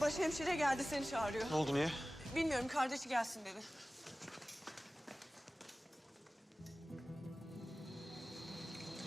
Başhemşire geldi seni çağırıyor. Ne oldu niye? Bilmiyorum kardeşi gelsin dedi.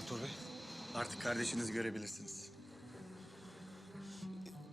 Doktor bey. Artık kardeşinizi görebilirsiniz.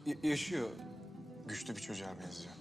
y- yaşıyor. Güçlü bir çocuğa benziyor.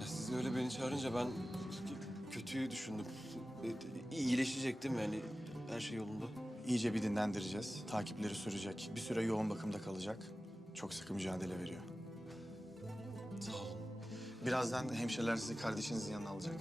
Ya siz öyle beni çağırınca ben kötüyü düşündüm. E, İyileşecek değil mi yani her şey yolunda? İyice bir dinlendireceğiz. Takipleri sürecek. Bir süre yoğun bakımda kalacak. Çok sıkı mücadele veriyor. Sağ olun. Birazdan hemşireler sizi kardeşinizin yanına alacak.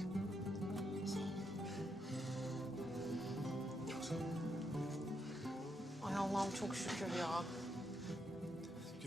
Ay Allah'ım çok şükür ya.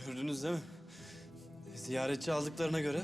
Gördünüz değil mi? Ziyaretçi aldıklarına göre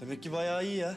demek ki bayağı iyi ya.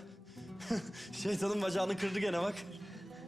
Şeytanın bacağını kırdı gene bak.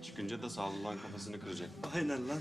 Çıkınca da sağlılan kafasını kıracak. Aynen lan.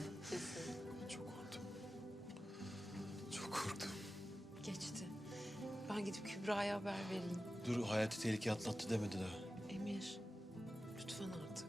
Çok korktum. Çok korktum. Geçti. Ben gidip Kübra'ya haber vereyim. Dur hayati tehlike atlattı demedi daha. Emir, lütfen artık.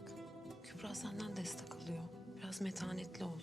Kübra senden destek alıyor. Biraz metanetli ol.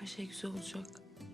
Her şey güzel olacak.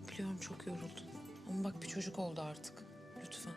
Biliyorum çok yoruldun. Ama bak bir çocuk oldu artık. Lütfen.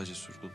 Daha cesurdun.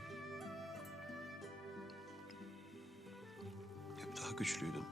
Hep daha güçlüydün.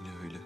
Yine öyle.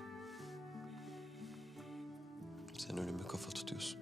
Sen ölüme kafa tutuyorsun.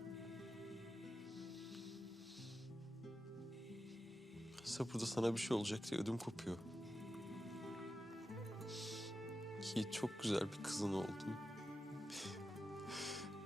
Mesela burada sana bir şey olacak diye ödüm kopuyor. Ki çok güzel bir kızın oldu.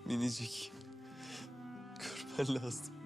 Minicik. Görmen lazım.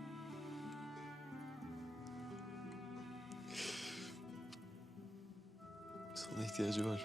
Sana ihtiyacı var.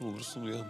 Ne olursun uyan.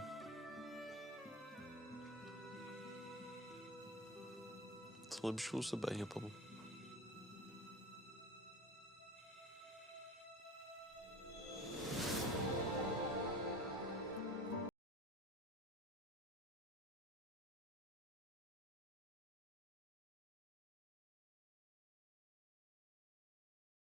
Sana bir şey olursa ben yapamam.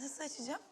Nasıl açacağım?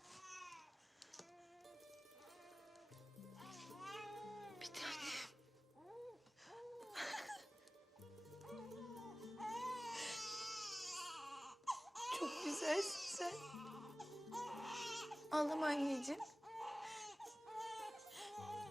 Bir tane. Çok güzelsin sen. Ağlama anneciğim.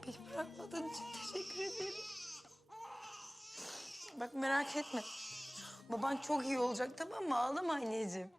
Beni bırakmadığın için teşekkür ederim. Bak merak etme. Baban çok iyi olacak tamam mı? Ağlama anneciğim.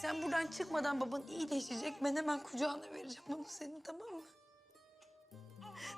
Sen buradan çıkmadan baban iyileşecek. Ben hemen kucağına vereceğim onu senin tamam mı?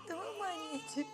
Tamam mı anneciğim?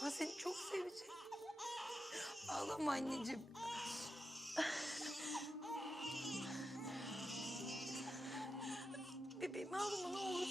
Baban seni çok sevecek. Ağlama anneciğim. Bebeğim ağlama ne olur.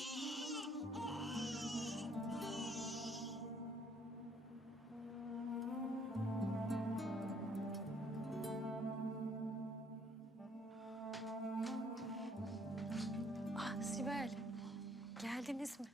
Geldiniz mi?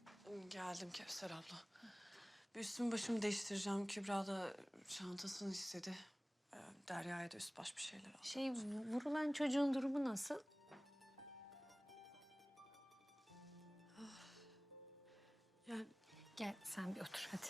Geldim Kevser abla. Bir üstümü başımı değiştireceğim. Kübra da çantasını istedi. Ee, Derya'ya da üst baş bir şeyler al. Şey vurulan çocuğun durumu nasıl? Yani Gel sen bir otur hadi.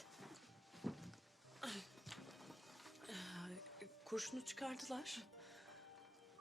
kurşunu çıkardılar.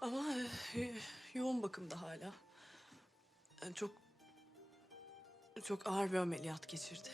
Ah, Ama e, yoğun bakımda hala. Çok çok ağır bir ameliyat geçirdi.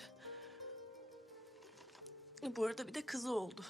Bu arada bir de kızı oldu.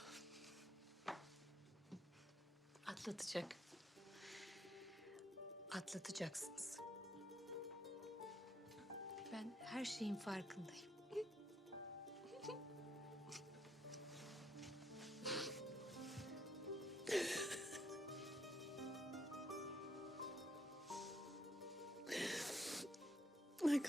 Atlatacak. Atlatacaksınız. Ben her şeyin farkındayım.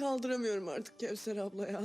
Kaldıramıyorum artık Kevser abla ya.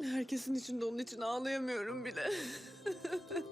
Herkesin içinde onun için ağlayamıyorum bile.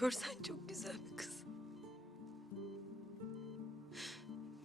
Görsen çok güzel bir kız.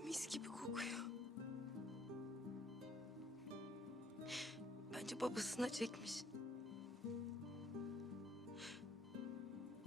Mis gibi kokuyor. Bence babasına çekmiş.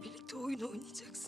Birlikte oyun oynayacaksınız.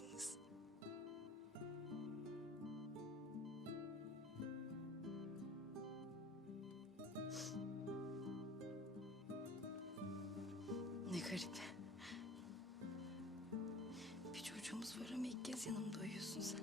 Kez yanımda uyuyorsun sen.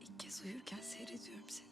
İlk kez uyurken seyrediyorum seni.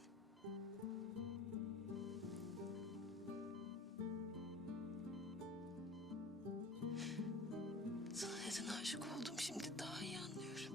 Sana neden aşık oldum şimdi daha iyi anlıyorum.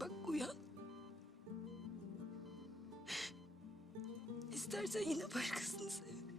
Bak uyan. İstersen yine başkasını sev.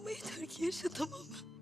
Ama yeter ki tamam mı?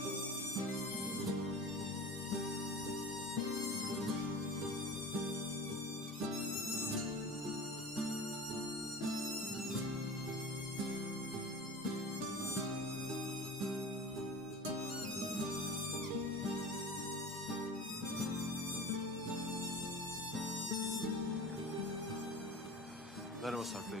Merhaba Sarp Bey.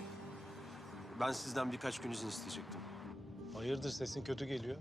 Ben sizden birkaç gün izin isteyecektim. Hayırdır sesin kötü geliyor.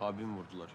Abimi vurdular.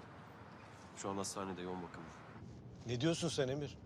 Şu an hastanede yoğun bakım. Ne diyorsun sen Emir?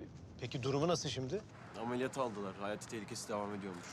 Pe- Peki durumu nasıl şimdi? Ameliyat aldılar. Hayati tehlikesi devam ediyormuş.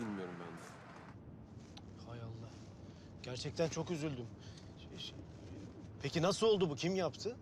Bilmiyorum ben de. Hay Allah. Gerçekten çok üzüldüm. Şey- şey- Peki nasıl oldu bu? Kim yaptı?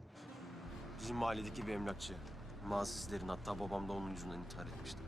Bizim mahalledeki bir emlakçı. Mazislerin hatta babam da onun yüzünden intihar etmişti.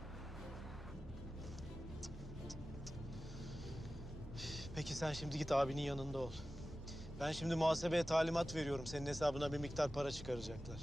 Peki sen şimdi git abinin yanında ol. Ben şimdi muhasebeye talimat veriyorum. Senin hesabına bir miktar para çıkaracaklar.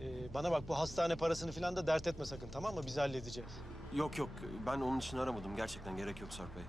Ee, bana bak bu hastane parasını falan da dert etme sakın tamam mı? Biz halledeceğiz. Yok yok ben onun için aramadım. Gerçekten gerek yok Sarp Bey.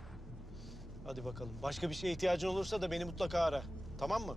Hadi bakalım. Başka bir şeye ihtiyacın olursa da beni mutlaka ara. Tamam mı?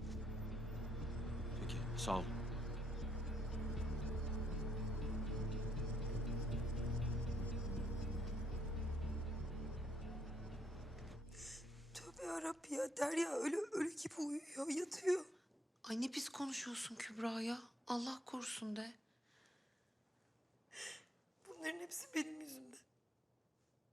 Peki sağ ol. Yarabbi ya Derya öyle ölü gibi uyuyor yatıyor. Ay ne pis konuşuyorsun Kübra ya. Allah korusun de. Bunların hepsi benim yüzümden.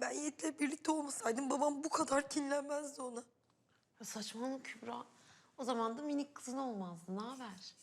Ben Yiğit'le birlikte olmasaydım babam bu kadar kinlenmezdi ona. Ya saçmalama Kübra. O zaman da minik kızın olmazdı. Ne haber?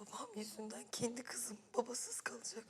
Babam yüzünden kendi kızım babasız kalacak.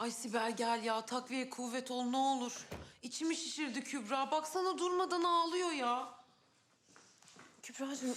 Ay Sibel gel ya takviye kuvvet ol ne olur. İçimi şişirdi Kübra. Baksana durmadan ağlıyor ya. Kübra'cığım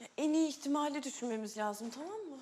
ya en iyi ihtimali düşünmemiz lazım tamam mı?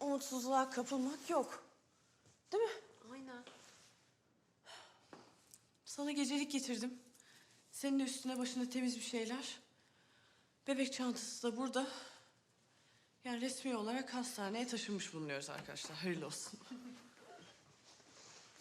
Umutsuzluğa kapılmak yok. Değil mi? Aynen. Sana gecelik getirdim. Senin de üstüne başına temiz bir şeyler. Bebek çantası da burada. Yani resmi olarak hastaneye taşınmış bulunuyoruz arkadaşlar. Hayırlı olsun.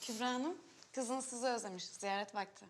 Kübra Hanım, kızınız sizi özlemiş. Ziyaret vakti.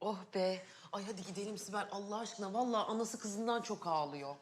Oh be. Ay hadi gidelim Sibel Allah aşkına. Vallahi anası kızından çok ağlıyor.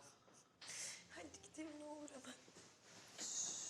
Hadi gidelim ne olur hemen.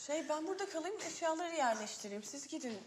Şey ben burada kalayım eşyaları yerleştireyim. Siz gidin.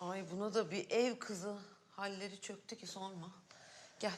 Ay buna da bir ev kızı. Halleri çöktü ki sorma. Gel.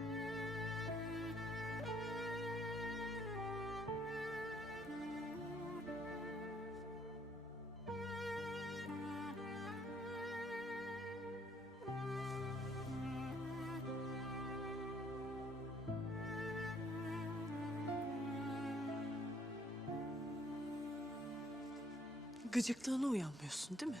Gıcıklığına uyanmıyorsun değil mi?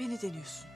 Beni deniyorsun.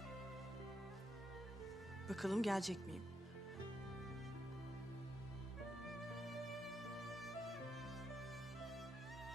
Bakalım gelecek miyim?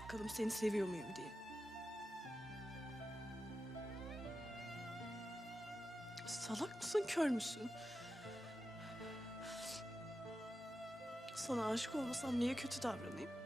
Bakalım seni seviyor muyum diye. Salak mısın, kör müsün? Sana aşık olmasam niye kötü davranayım?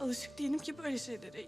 Alışık değilim ki böyle şeylere.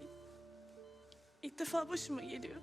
İlk defa başıma geliyor.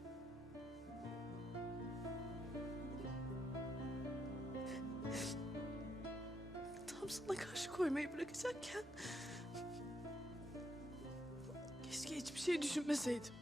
Tam sana karşı koymayı bırakacakken... Keşke hiçbir şey düşünmeseydim.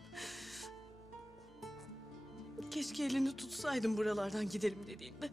Keşke elini tutsaydım buralardan gidelim dediğinde.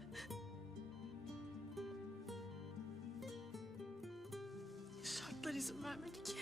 Şartlar izin vermedi ki.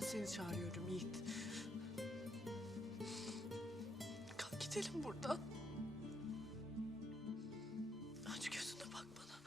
Ben seni çağırıyorum Yiğit. Kalk gidelim buradan. Aç gözüne bak bana.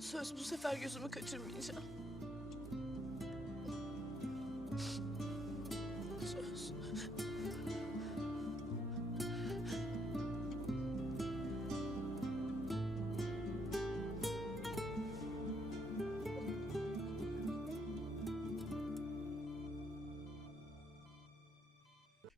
Söz bu sefer gözümü kaçırmayacağım.